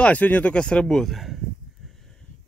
Да, сегодня только с работы.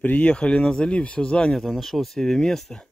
Приехали на залив, все занято, нашел себе место.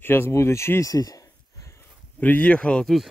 Сейчас буду чистить. Приехал, а тут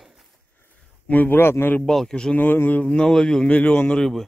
мой брат на рыбалке уже наловил миллион рыбы.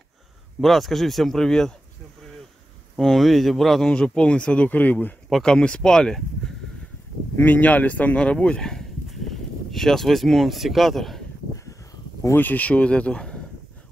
Брат, скажи всем привет. Всем привет. О, видите, брат, он уже полный садок рыбы. Пока мы спали, менялись там на работе. Сейчас возьму он секатор, вычищу вот эту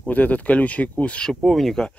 вот этот колючий куст шиповника.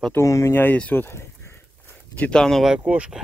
Потом у меня есть вот титановая кошка.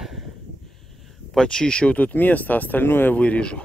Почищу вот тут место, остальное вырежу.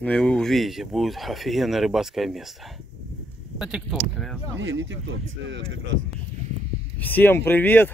Ну и вы увидите, будет офигенное рыбацкое место. Это тиктокер, я знаю. Ні, не тікток, це якраз. Всем привет!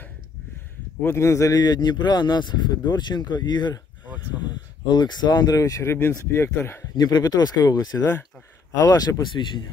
Вот мы на заливе Днепра, нас Федорченко Игорь Олександрович. Олександрович, рибінспектор Дніпропетровської області, да? Так. А ваше посвідчення?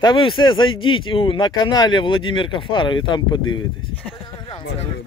Та ви все зайдіть у, на каналі Владимир Кафаров і там подивитесь.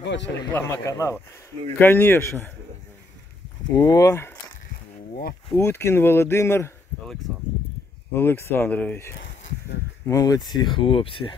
Бачили, реклама каналу. Конечно. О, О, Уткін Володимир Олександр. Олександрович. Молодці хлопці.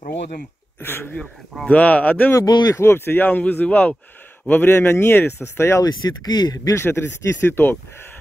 Проводимо перевірку прав. Да, а де ви були, хлопці? Я вам визивав во время нереста, стояли сітки, більше 30 сіток.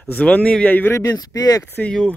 Дзвонив я і в рибінспекцію,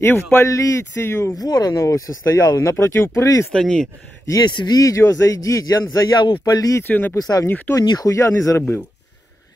і в поліцію. Вороново ось стояли напротив пристані. Є відео, зайдіть. Я заяву в поліцію написав, ніхто ніхуя не зробив.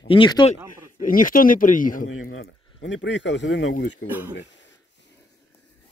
І ніхто, ніхто не приїхав. воно їм треба. Вони приїхали, сюди на удочку ловили, блядь.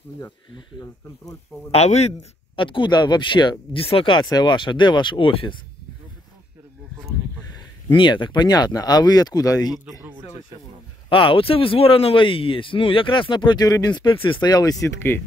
Ну як? Ну, я- контроль повинен. А ви откуда вообще дислокація ваша? Де ваш офіс? Дніпропетровський рибоохоронний патруль. Ні, так понятно. А ви откуда? Добровольці чесно. А, оце ви з Воронова і є. Ну, якраз напроти рибінспекції стояли сітки.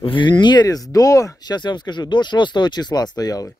В нерест до, зараз я вам скажу, до 6 числа стояли.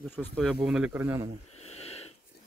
До шостого я був на лікарняному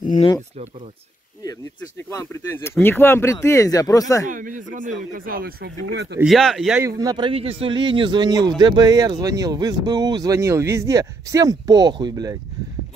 Ну, після операції. Ні, ні, це ж не к вам претензія. що не к вам претензія, просто Мені дзвонили, казали, що був этот. я, я и на правительственную линию звонил, в ДБР звонил, в СБУ звонил, везде. Всем похуй, блядь.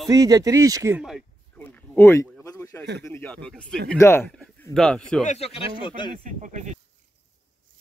Сидят річки. Ой. Я возмущаюсь, один я тільки з цим. Да, да, все. Ну, все хорошо, да. покажіть.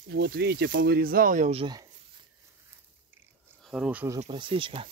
Вот видите, повырезал я уже. Хорошая уже просечка.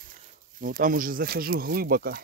Но там уже захожу глубоко.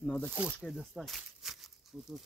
Надо кошкой достать. Вот тут.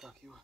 Как его?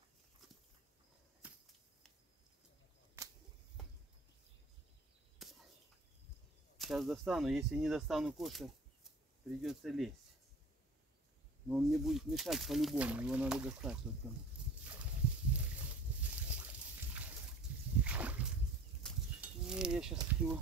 Сейчас достану. Если не достану кошкой, придется лезть. Но он мне будет мешать по-любому. Его надо достать. Вот там. Не, я сейчас его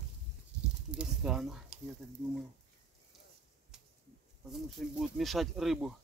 достану. Я так думаю. Потому что им будет мешать рыбу.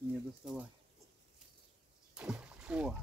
Не доставать. О,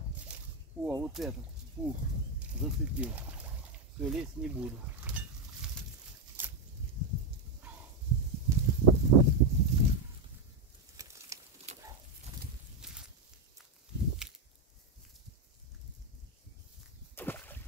о, вот этот. Ух, зацепил. Все, лезть не буду.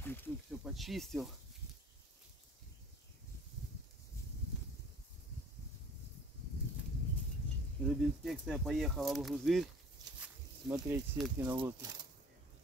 И тут все почистил. Рыбинспекция поехала в Гузырь смотреть сетки на лодке.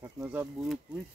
Как назад будут плыть,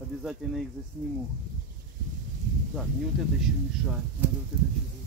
обязательно их засниму. Так, мне вот это еще мешает. Надо вот это еще закрыть.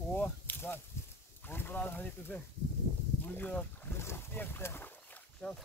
О, да. Он, брат, говорит, уже вывела дезинфекция. Сейчас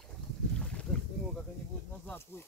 засниму, как они будут назад плыть.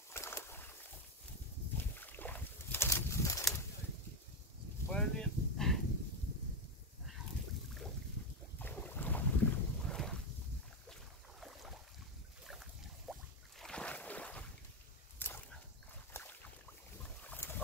Блин.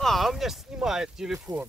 А, у меня снимает телефон.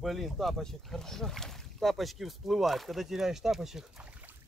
Блин, тапочек, хорошо. Тапочки всплывают. Когда теряешь тапочек,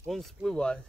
он всплывает.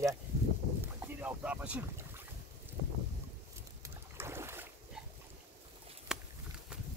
блядь. Потерял тапочек.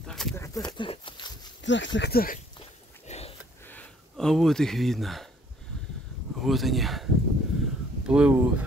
Так, так, так, так. Так, так, так. А вот их видно. Вот они плывут.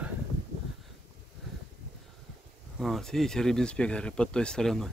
Вот, видите, рыбинспекторы под той стороной.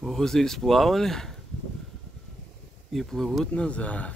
Возы сплавали и плывут назад.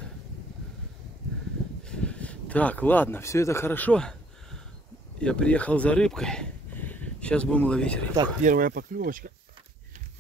Так, ладно, все это хорошо. Я приехал за рыбкой. Сейчас будем ловить рыбку. Так, первая поклевочка.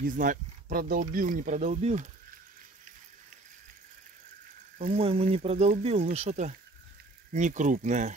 Не знаю, продолбил, не продолбил. По-моему, не продолбил, но что-то не крупное.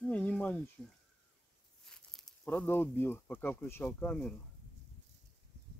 Не, нема ничего. Продолбил. Пока включал камеру,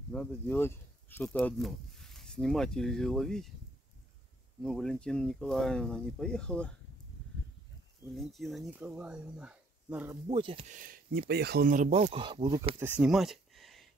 надо делать что-то одно. Снимать или ловить. Но Валентина Николаевна не поехала. Валентина Николаевна на работе. Не поехала на рыбалку. Буду как-то снимать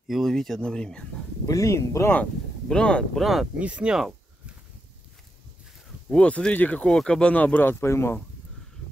и ловить одновременно. Блин, брат, брат, брат, не снял. Вот, смотрите, какого кабана брат поймал.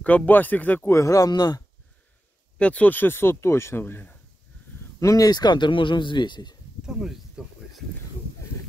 Кабасик такой, грамм на 500-600 точно, блин. Ну, у меня есть кантер, можем взвесить. Ну, давай,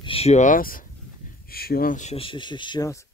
Сейчас. Сейчас, сейчас, сейчас, сейчас, сейчас.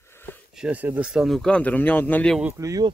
Сейчас я достану кантер. У меня он на левую клюет.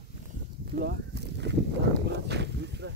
Так. Так.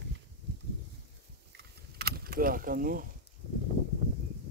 Так, а ну.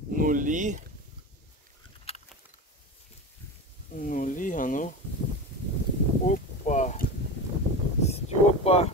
Нули. Нули, а ну. Опа. Степа.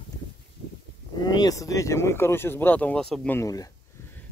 Не, смотрите, мы, короче, с братом вас обманули.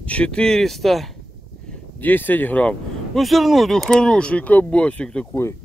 410 грамм. Ну все равно это хороший кабасик такой.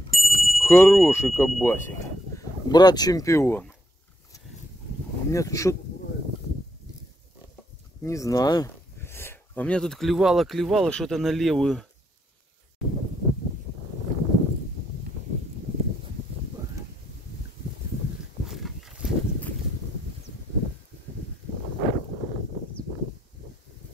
Хороший кабасик. Брат чемпион. У меня тут что Не знаю. А у меня тут клевало, клевало что-то на левую.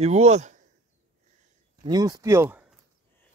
И вот, не успел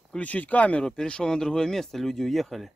включить камеру, перешел на другое место, люди уехали.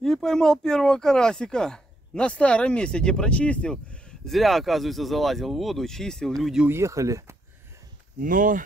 И поймал первого карасика. На старом месте, где прочистил. Зря, оказывается, залазил в воду, чистил, люди уехали. Но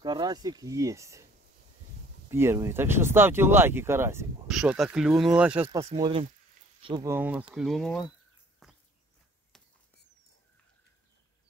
карасик есть. Первый. Так что ставьте лайки карасику. Что-то клюнуло. Сейчас посмотрим, что там у нас клюнуло.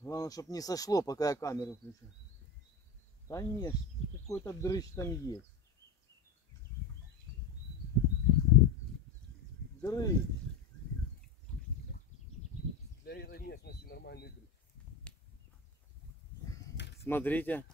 Главное, чтобы не сошло, пока я камеру включу. Конечно, какой-то дрыщ там есть. Дрыщ. Для этой местности нормальный друг. Смотрите.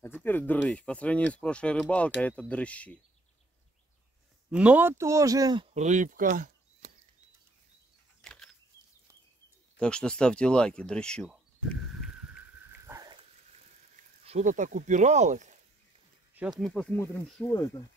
А теперь дрыщ. По сравнению с прошлой рыбалкой, это дрыщи. Но тоже рыбка. Так что ставьте лайки, дрыщу. Что-то так упиралось. Сейчас мы посмотрим, что это.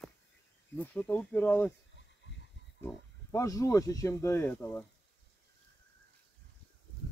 Ну что-то упиралось пожестче, чем до этого.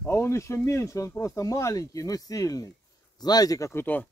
А он еще меньше, он просто маленький, но сильный. Знаете, как это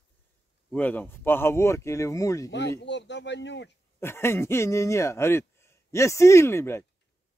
в этом, в поговорке или в мультике. Маклов да вонюч. Не-не-не, говорит, я сильный, блядь,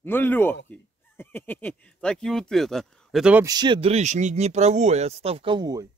но легкий. Так и вот это. Это вообще дрыщ не днепровой, а ставковой.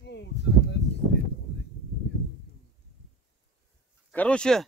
Ну, Короче,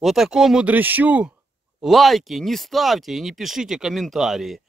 вот такому дрыщу лайки не ставьте и не пишите комментарии.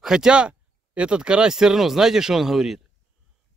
Хотя этот карась все равно, знаете, что он говорит?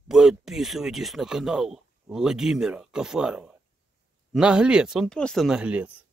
Подписывайтесь на канал Владимира Кафарова. Наглец, он просто наглец.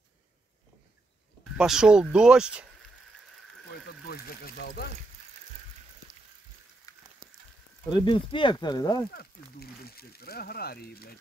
Пошел дождь. Какой-то дождь заказал, да? Рыбинспекторы, да? Пизду инспекторы, аграрии, блядь.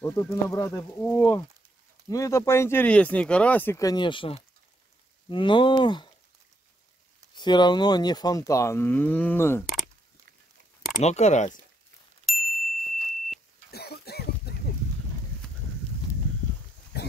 Вот тут и на брата. О, ну это поинтереснее. Карасик, конечно. Но все равно не фонтан. Но карась.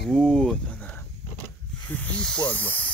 Вот она. Шипи, падла.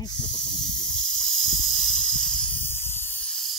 Низ на потом видео.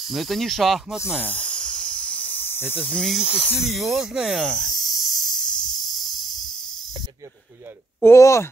Но это не шахматная. Это змеюка серьезная. О!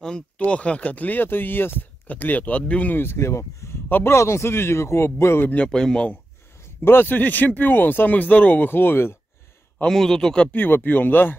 Антоха котлету ест. Котлету, отбивную с хлебом. А брат, он, смотрите, какого Беллы меня поймал. Брат сегодня чемпион, самых здоровых ловит. А мы тут только пиво пьем, да?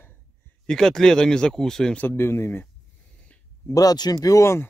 И котлетами закусываем с отбивными. Брат чемпион.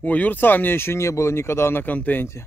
Ой, Юрца мне еще не было никогда на контенте.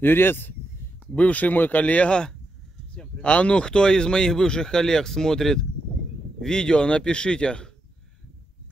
Юрец, бывший мой коллега. А ну, кто из моих бывших коллег смотрит видео, напишите,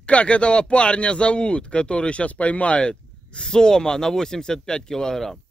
как этого парня зовут, который сейчас поймает сома на 85 килограмм.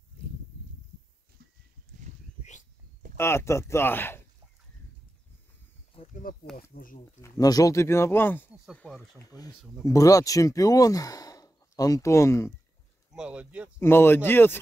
А-та-та. На пенопласт на желтый. На желтый пеноплан. Ну, с опарышем повесил. Брат чемпион. Антон Молодец. молодец.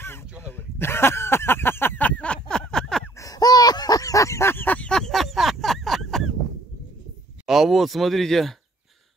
А вот смотрите,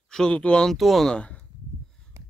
что тут у Антона.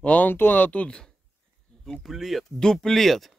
У Антона тут Дуплет. дуплет.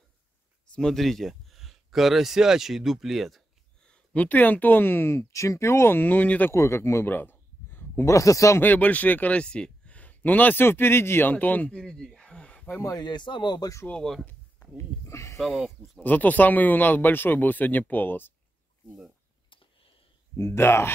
Смотрите, карасячий дуплет. Ну ты, Антон, чемпион, ну не такой, как мой брат. У брата самые большие караси. Но у нас все впереди, Антон. Впереди. Поймаю я и самого большого, и самого вкусного. Зато самый у нас большой был сегодня полос. Да. Да.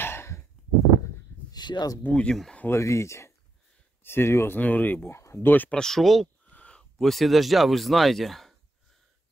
Сейчас будем ловить серьезную рыбу. Дождь прошел. После дождя, вы же знаете,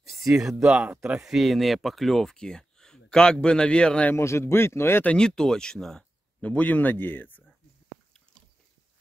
всегда трофейные поклевки. Как бы, наверное, может быть, но это не точно. Но будем надеяться.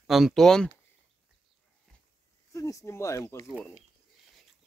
Антон, Да не снимаем позорно.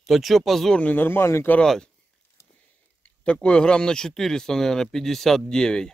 то чё позорный, нормальный карась. Такой грамм на 400, наверное, 59.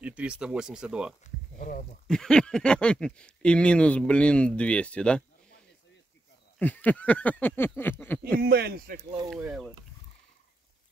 И 382. града. И минус, блин, 200, да? И меньше хлауэла.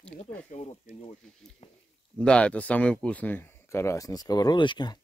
Зато на сковородке не очень вкусно. Да, это самый вкусный карась на сковородочке.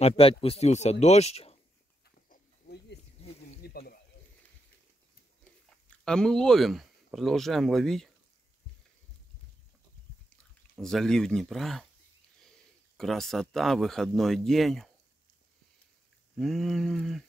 Опять пустился дождь. Но есть мне не, не понравилось. А мы ловим. Продолжаем ловить. Залив Днепра. Красота, выходной день. М,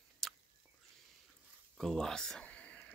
Класс.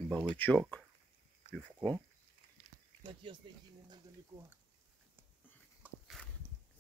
Балычок, пивко.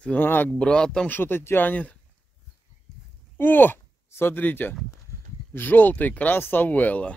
Так, брат там что-то тянет. О, смотрите, желтый красавелла.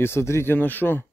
И смотрите на что?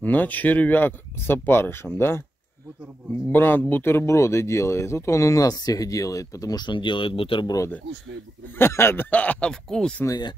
На червяк с опарышем, да? Бутерброд. Брат бутерброды делает. Тут он у нас всех делает, потому что он делает бутерброды. Вкусные бутерброды. Да, вкусные.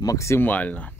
Максимально.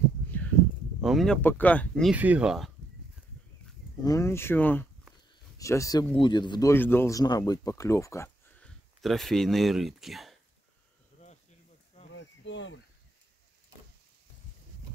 А у меня пока нифига. Ну ничего. Сейчас все будет. В дождь должна быть поклевка трофейной рыбки.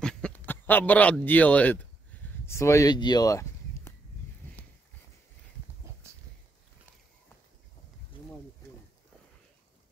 А брат делает свое дело.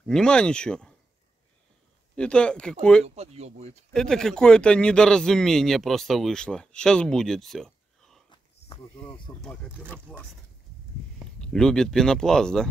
Нема ничего. Это какое... Подъебывает. Это какое-то недоразумение просто вышло. Сейчас будет все. Сожрал собака пенопласт. Любит пенопласт, да?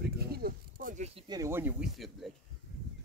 Прикинь, он же теперь его не выстрелит, блядь.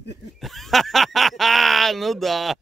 ну да.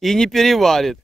И не переварит.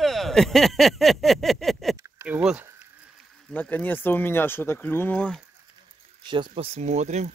И вот, наконец-то у меня что-то клюнуло. Сейчас посмотрим.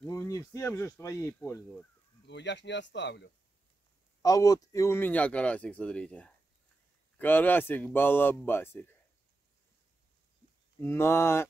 Ну не всем же своей пользоваться. Ну я ж не оставлю. А вот и у меня карасик, смотрите. Карасик балабасик. на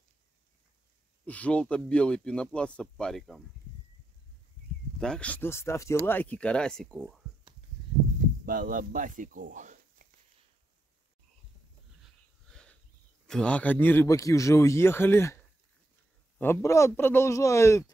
желто-белый пенопласт с париком. Так что ставьте лайки карасику. Балабасику. Так, одни рыбаки уже уехали. А брат продолжает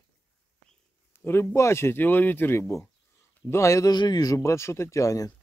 рыбачить и ловить рыбу. Да, я даже вижу, брат что-то тянет.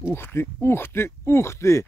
Ух ты, ух ты, ух ты!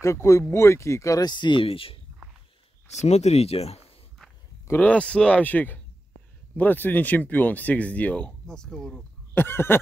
Какой бойкий Карасевич. Смотрите. Красавчик. Брат сегодня чемпион, всех сделал. На сковородку.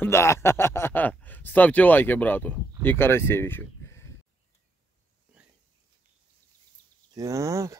Да. Ставьте лайки брату и Карасевичу. Так.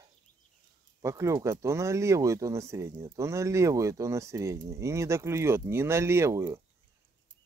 Поклевка то на левую, то на среднюю, то на левую, то на среднюю. И не доклюет ни на левую,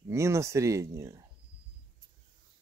ни на среднюю.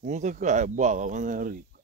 Ну такая балованная рыбка.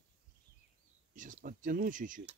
Сейчас подтяну чуть-чуть.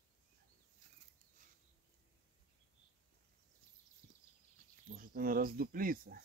Она раздуплится.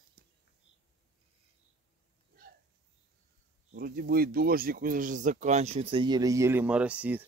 Вроде бы и дождик уже заканчивается, еле-еле моросит.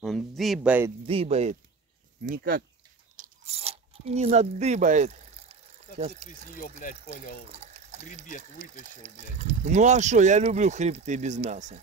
Он дыбает, дыбает. Никак не надыбает. Сейчас. Сейчас. ты с нее, блядь, понял, хребет вытащил, блядь. Ну а что, я люблю хребты без мяса.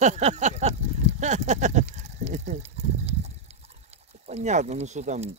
Понятно, ну что там, Не,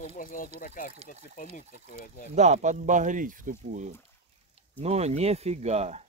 ну можно на дурака что-то цепануть такое, знаешь. да, подбагрить в тупую. Но нифига.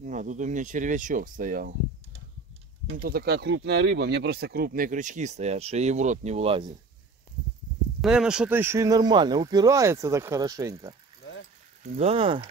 А, тут у меня червячок стоял. Ну, то такая крупная рыба, мне просто крупные крючки стоят, что ей в рот не влазит. Наверное, что-то еще и нормально, упирается так хорошенько. Да? Да.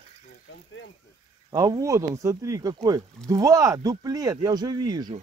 А вот он, смотри, какой. Два, дуплет, я уже вижу.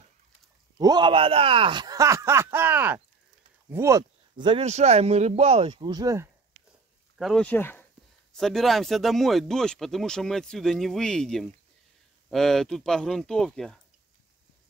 Оба-да! Ха-ха-ха! Вот, завершаем мы рыбалочку. Уже, короче, собираемся домой. Дождь, потому что мы отсюда не выедем. Э, тут по грунтовке.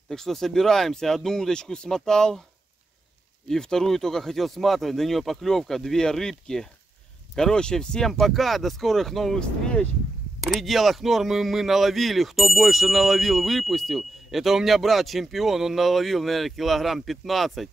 Так что собираемся. Одну удочку смотал. И вторую только хотел сматывать. До нее поклевка, две рыбки. Короче, всем пока. До скорых новых встреч. В пределах нормы мы наловили. Кто больше наловил, выпустил. Это у меня брат чемпион. Он наловил, наверное, килограмм 15.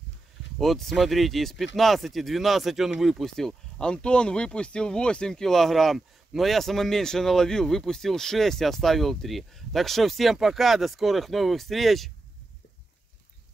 Вот смотрите, из 15 12 он выпустил. Антон выпустил 8 килограмм. Но я самое меньше наловил, выпустил 6 и оставил 3. Так что всем пока, до скорых новых встреч.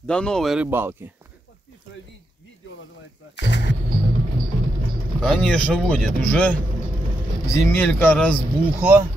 До новой рыбалки. Конечно, водит. Уже земелька разбухла.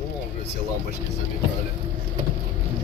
Вон уже все лампочки замигали.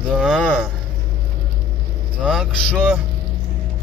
Да. Так что...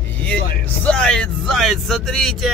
Е- Заяц, заяц, смотрите!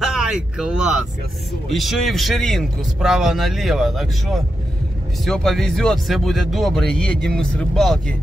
Ай, класс! Косой. Еще и в ширинку, справа налево. Так что все повезет, все будет добре. Едем мы с рыбалки.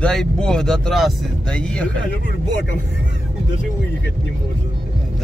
Дай бог до трассы доехать. Реально руль боком. Даже выехать не может.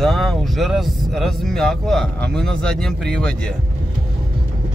Да, уже раз, размякло, а мы на заднем приводе.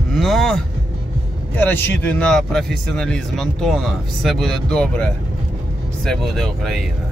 Но я рассчитываю на профессионализм Антона. Все буде добре. Все буде Україна.